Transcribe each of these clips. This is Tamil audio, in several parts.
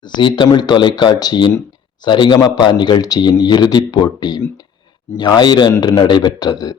ஜீ தமிழ் தொலைக்காட்சியின் சரிகமப நிகழ்ச்சியின் இறுதிப் போட்டி ஞாயிறு அன்று நடைபெற்றது.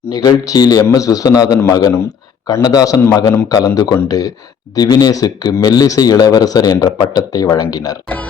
நிகழ்ச்சியில் எம். எஸ். விஸ்வநாதன் மகனும் கண்ணதாசன் மகனும் கலந்து கொண்டு திவினேசுக்கு மெல்லிசை இளவரசர் என்ற பட்டத்தை வழங்கினர்.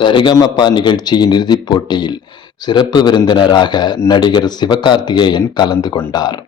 சரிகமப நிகழ்ச்சியின் இறுதிப் போட்டியில் சிறப்பு விருந்தினராக நடிகர் சிவகார்த்திகேயன் கலந்து கொண்டார்.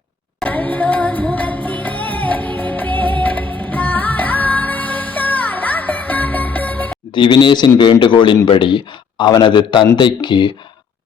திவினேஷின் வேண்டுகோளின்படி அவனது தந்தைக்கு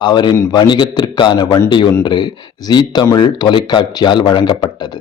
அவரின் வணிகத்திற்கான வண்டி ஒன்று ஜீ தமிழ் தொலைக்காட்சியால் வழங்கப்பட்டது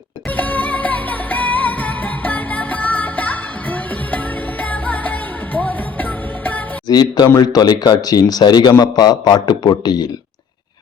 ஜீ தமிழ் தொலைக்காட்சியின் சரிகமப்பா பாட்டுப் போட்டியில்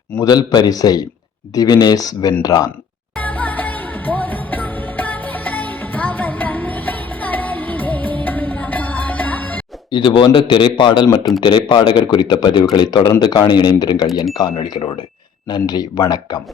முதல் பரிசை திவினேஷ் வென்றான். இது போன்ற இதுபோன்ற திரைப்பாடல் மற்றும் திரைப்பாடகர் குறித்த பதிவுகளை தொடர்ந்து காண இணைந்திருங்கள் என் காணொளிகளோடு. நன்றி வணக்கம்.